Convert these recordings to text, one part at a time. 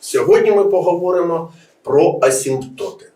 Сьогодні ми поговоримо про асимптоти.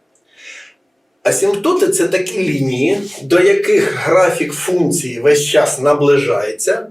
Асимптоти це такі лінії, до яких графік функції весь час наближається,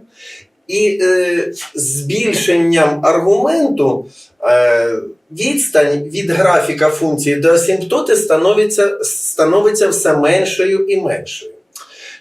і е, збільшенням аргументу е, відстань від графіка функції до асимптоти становиться, становиться все меншою і меншою.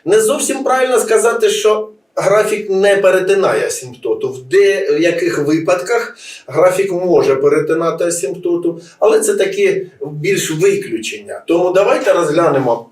Не зовсім правильно сказати, що графік не перетинає асимптоту. В деяких випадках графік може перетинати асимптоту, але це такі більш виключення. Тому давайте розглянемо,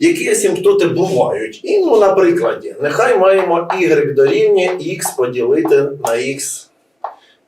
які асимптоти бувають. І, ну, на прикладі, нехай маємо y дорівнює x поділити на x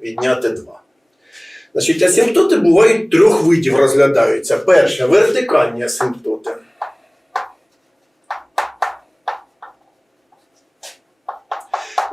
відняти 2. Значить, асимптоти бувають трьох видів розглядаються. Перше вертикальні асимптоти.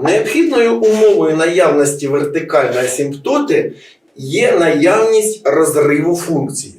Необхідною умовою наявності вертикальної асимптоти є наявність розриву функції.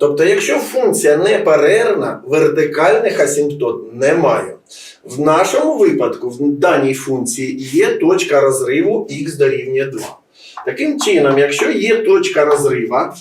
Тобто, якщо функція не перервна, вертикальних асимптот немає. В нашому випадку, в даній функції є точка розриву х дорівнює 2. Таким чином, якщо є точка розрива,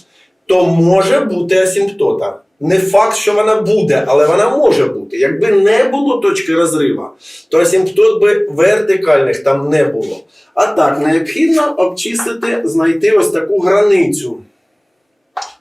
то може бути асимптота. Не факт, що вона буде, але вона може бути. Якби не було точки розрива, то асимптот би вертикальних там не було. А так, необхідно обчистити, знайти ось таку границю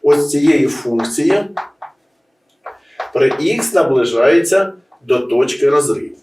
ось цієї функції при х наближається до точки розриву.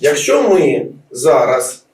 Якщо ми зараз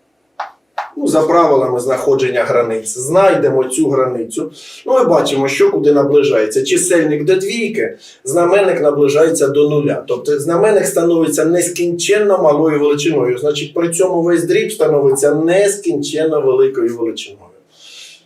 ну, за правилами знаходження границь, знайдемо цю границю. Ну, ми бачимо, що куди наближається. Чисельник до двійки, знаменник наближається до нуля. Тобто знаменник становиться нескінченно малою величиною. Значить, при цьому весь дріб становиться нескінченно великою величиною.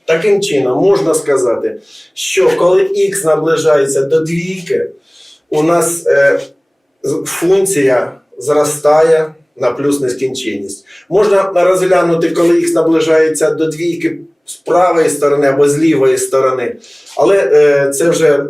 Таким чином, можна сказати, що коли х наближається до двійки, у нас е, функція зростає на плюс нескінченність. Можна розглянути, коли х наближається до двійки з правої сторони або з лівої сторони, але е, це вже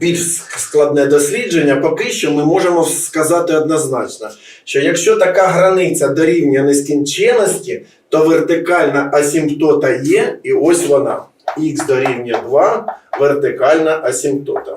більш складне дослідження. Поки що ми можемо сказати однозначно, що якщо така границя дорівнює нескінченності, то вертикальна асимптота є, і ось вона. х дорівнює 2, вертикальна асимптота.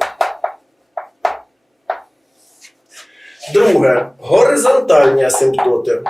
Друге, горизонтальні асимптоти.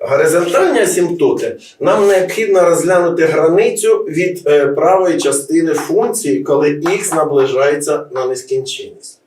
Горизонтальні асимптоти нам необхідно розглянути границю від е, правої частини функції, коли х наближається на нескінченність.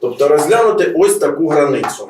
Тобто розглянути ось таку границю.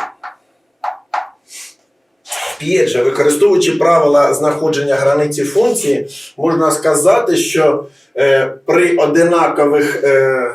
Опять же, використовуючи правила знаходження границі функції, можна сказати, що е, при одинакових е,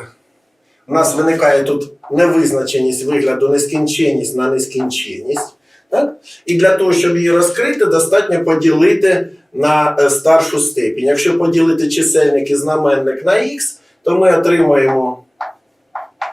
у нас виникає тут невизначеність вигляду нескінченність на нескінченність. Так? І для того, щоб її розкрити, достатньо поділити на е, старшу степінь. Якщо поділити чисельник і знаменник на х, то ми отримаємо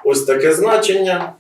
ось таке значення.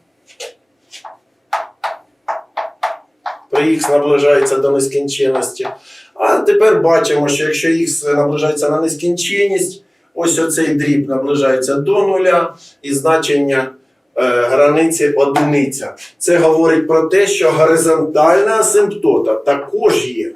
При х наближається до нескінченності. А тепер бачимо, що якщо х наближається на нескінченність, ось оцей дріб наближається до нуля і значення е, границі одиниця. Це говорить про те, що горизонтальна асимптота також є.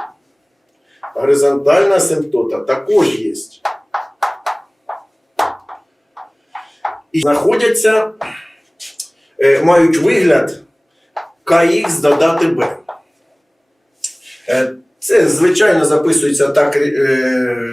Горизонтальна асимптота також є. І знаходяться, е, мають вигляд kx додати b. Е, Це, звичайно, записується так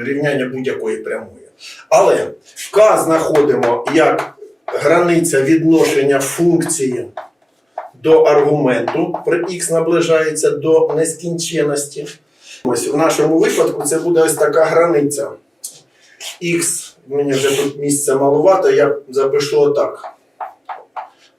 рівняння будь-якої прямої. Але k знаходимо як границя відношення функції до аргументу, при х наближається до нескінченності. Ось в нашому випадку це буде ось така границя. Х, мені вже тут місця малувато, я запишу отак.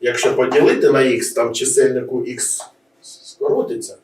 Якщо поділити на х, там чисельнику х скоротиться.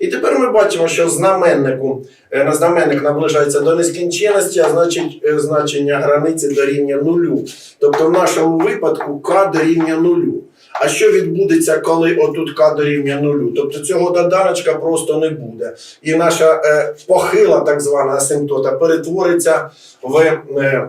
І тепер ми бачимо, що знаменнику е, на знаменник наближається до нескінченності, а значить е, значення границі дорівнює нулю. Тобто в нашому випадку k дорівнює нулю. А що відбудеться, коли отут k дорівнює нулю? Тобто цього доданочка просто не буде. І наша е, похила, так звана асимптота, перетвориться в е,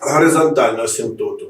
горизонтальну асимптоту.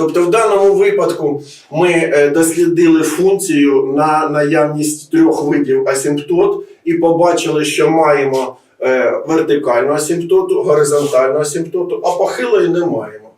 Тобто, в даному випадку ми е, дослідили функцію на наявність трьох видів асимптот і побачили, що маємо е, вертикальну асимптоту, горизонтальну асимптоту, а похилої не маємо.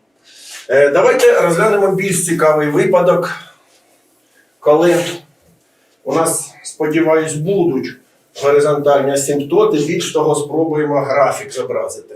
Е, давайте розглянемо більш цікавий випадок, коли у нас, сподіваюсь, будуть горизонтальні асимптоти. Більш того, спробуємо графік зобразити.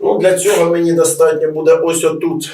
Ну, для цього мені достатньо буде ось отут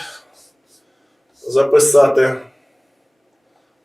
записати.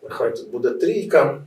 Нехай тут буде трійка.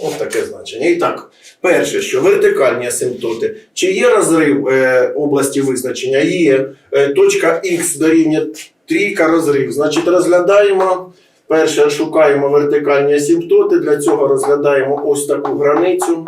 Ось таке значення. І так, перше, що вертикальні асимптоти. Чи є розрив е, області визначення? Є. Е, точка Х дорівнює трійка розрив. Значить, розглядаємо. Перше, шукаємо вертикальні асимптоти. Для цього розглядаємо ось таку границю,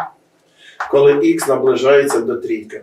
коли Х наближається до трійки.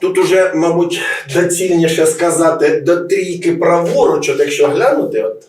Тут уже, мабуть, доцільніше сказати до трійки праворуч, от якщо глянути, от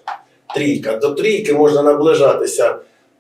трійка, до трійки можна наближатися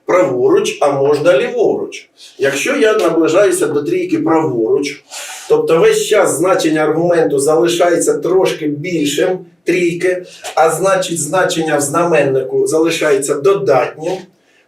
праворуч, а можна ліворуч. Якщо я наближаюся до трійки праворуч, тобто весь час значення аргументу залишається трошки більшим трійки, а значить значення в знаменнику залишається додатнім.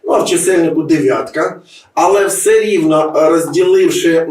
Ну, а в чисельнику дев'ятка. Але все рівно розділивши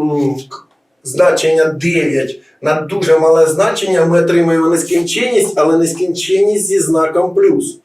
значення 9 на дуже мале значення, ми отримаємо нескінченність, але нескінченність зі знаком плюс.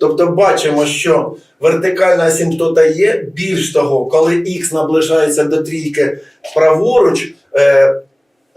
Тобто бачимо, що вертикальна асимптота є. Більш того, коли х наближається до трійки праворуч, е,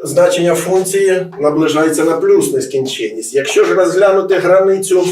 значення функції наближається на плюс нескінченність. Якщо ж розглянути границю,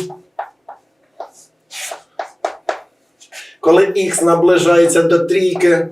коли х наближається до трійки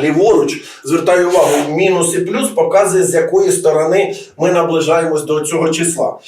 ліворуч, звертаю увагу, мінус і плюс показує, з якої сторони ми наближаємось до цього числа.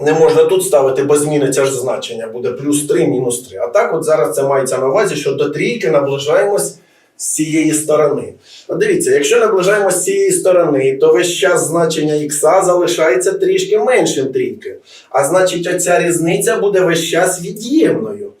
Не можна тут ставити, бо зміниться ж значення, буде плюс 3, мінус 3. А так, от зараз це мається на увазі, що до трійки наближаємось з цієї сторони. От дивіться, якщо наближаємось з цієї сторони, то весь час значення х залишається трішки меншим трійки. А значить, оця різниця буде весь час від'ємною.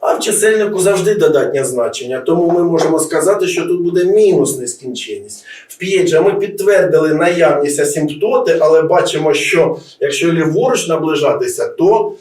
А в чисельнику завжди додатнє значення, тому ми можемо сказати, що тут буде мінус нескінченність. В П'єджа ми підтвердили наявність асимптоти, але бачимо, що якщо ліворуч наближатися, то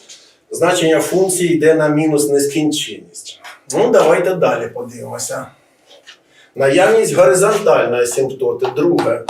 значення функції йде на мінус нескінченність. Ну, давайте далі подивимося. Наявність горизонтальної асимптоти. Друге.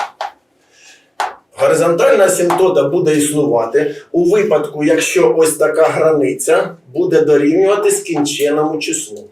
Горизонтальна асимптота буде існувати у випадку, якщо ось така границя буде дорівнювати скінченому числу.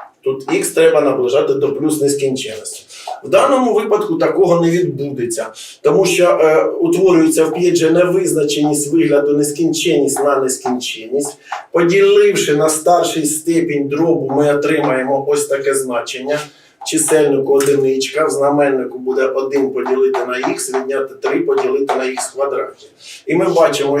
Тут х треба наближати до плюс нескінченності. В даному випадку такого не відбудеться, тому що е, утворюється в п'єджі невизначеність вигляду нескінченність на нескінченність. Поділивши на старший степінь дробу, ми отримаємо ось таке значення. Чисельнику одиничка, в знаменнику буде 1 поділити на х, відняти 3 поділити на х квадраті. І ми бачимо,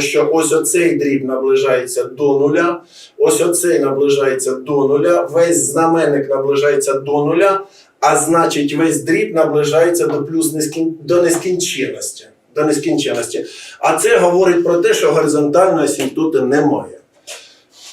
що ось оцей дріб наближається до нуля, ось оцей наближається до нуля, весь знаменник наближається до нуля, а значить весь дріб наближається до плюс нескін... до нескінченності. До нескінченності. А це говорить про те, що горизонтальної асимптоти немає.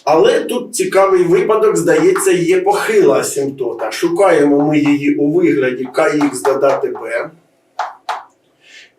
Але тут цікавий випадок, здається, є похила асимптота. Шукаємо ми її у вигляді kx додати b.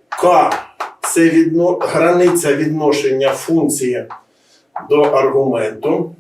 К це відно... границя відношення функції до аргументу.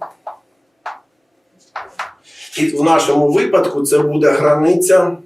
І в нашому випадку це буде границя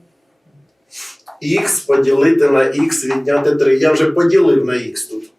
х поділити на х відняти 3. Я вже поділив на х тут.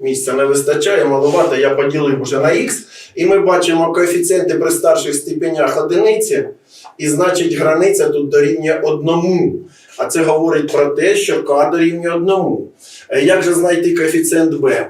Місця не вистачає, маловато, я поділив уже на х. І ми бачимо коефіцієнти при старших степенях одиниці, і значить границя тут дорівнює одному. А це говорить про те, що k дорівнює одному. Е, Як же знайти коефіцієнт b?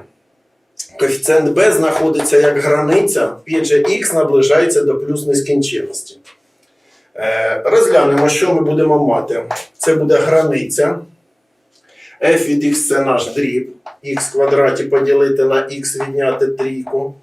Коефіцієнт b знаходиться як границя, же х наближається до плюс нескінченності. Е, Розглянемо, що ми будемо мати. Це буде границя. f від x це наш дріб. Х квадраті поділити на х відняти трійку.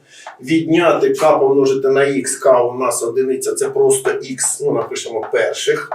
Відняти k помножити на х, k у нас одиниця, це просто х, ну напишемо перших.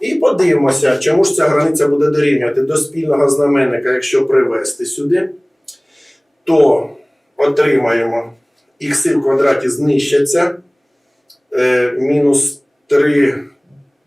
І подивимося, чому ж ця границя буде дорівнювати до спільного знаменника, якщо привести сюди, то отримаємо х в квадраті знищаться. Е, мінус 3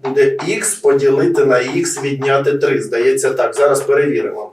буде х поділити на х відняти 3. Здається так. Зараз перевіримо.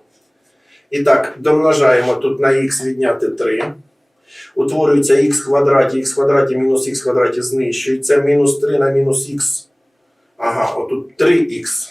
І так, домножаємо тут на х відняти 3. Утворюється х квадраті, х квадраті мінус х квадраті знищується, мінус 3 на мінус х. Ага, отут 3х.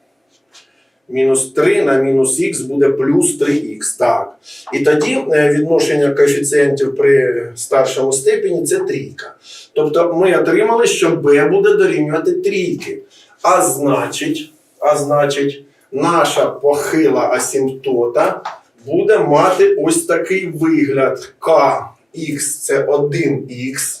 Мінус 3 на мінус х буде плюс 3х. Так. І тоді е, відношення коефіцієнтів при старшому степені це трійка. Тобто ми отримали, що b буде дорівнювати трійки. А значить, а значить, наша похила асимптота буде мати ось такий вигляд. Kx це 1х,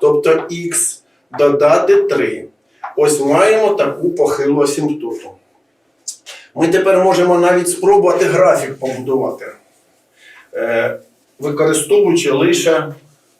тобто х додати 3. Ось маємо таку похилу асимптоту. Ми тепер можемо навіть спробувати графік побудувати, е, використовуючи лише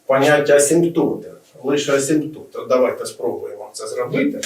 поняття асимптоти. Лише асимптота. Давайте спробуємо це зробити.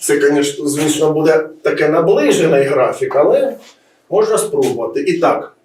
Це, звісно, буде таке наближений графік, але можна спробувати. І так,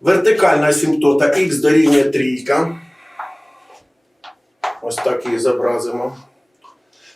вертикальна асимптота х дорівнює трійка. Ось так її зобразимо.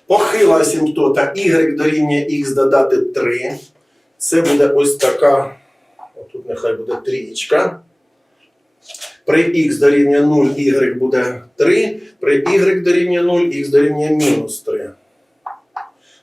Похила асимптота y дорівнює х додати 3. Це буде ось така, отут нехай буде трієчка. При х дорівнює 0, y буде 3, при y дорівнює 0, х дорівнює мінус 3.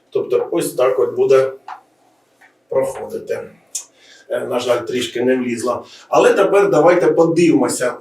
Тобто ось так от буде проходити. Е, На жаль, трішки не влізла. Але тепер давайте подивимося,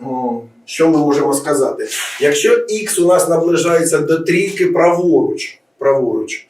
що ми можемо сказати. Якщо х у нас наближається до трійки праворуч, праворуч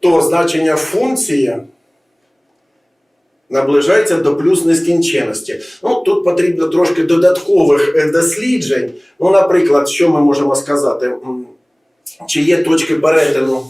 то значення функції наближається до плюс нескінченності. Ну, тут потрібно трошки додаткових е, досліджень. Ну, наприклад, що ми можемо сказати? Чи є точки перетину?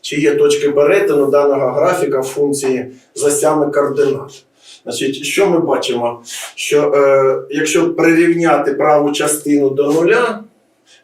Чи є точки перетину даного графіка функції з осями координат? Значить, що ми бачимо? Що е, якщо прирівняти праву частину до нуля,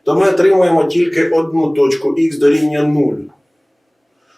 то ми отримуємо тільки одну точку х дорівнює 0.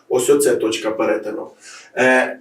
Ось оце точка перетину. Е,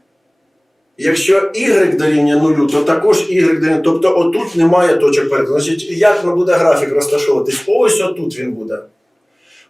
Якщо y дорівнює нулю, то також y дорівнює. Тобто отут немає точок перетину. Значить, як буде графік розташовуватись? Ось отут він буде.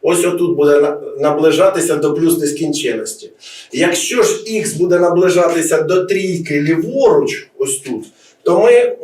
Ось отут буде наближатися до плюс нескінченності. Якщо ж х буде наближатися до трійки ліворуч, ось тут, то ми,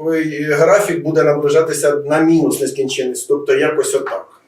графік буде наближатися на мінус нескінченність, тобто якось отак.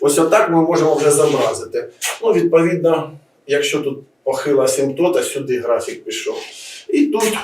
Ось отак ми можемо вже зобразити. Ну, відповідно, якщо тут похила асимптота, сюди графік пішов. І тут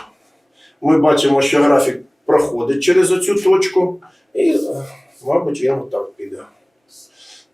ми бачимо, що графік проходить через оцю точку, і, мабуть, він отак піде.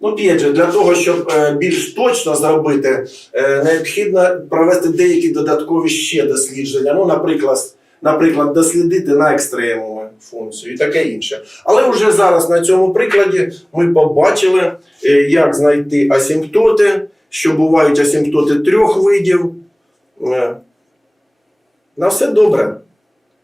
Ну, опять же, для того, щоб е, більш точно зробити, е, необхідно провести деякі додаткові ще дослідження. Ну, наприклад, наприклад, дослідити на екстремуми функцію і таке інше. Але вже зараз на цьому прикладі ми побачили, е, як знайти асимптоти, що бувають асимптоти трьох видів. На все добре.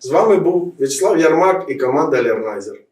З вами був Вячеслав Ярмак і команда Лернайзер.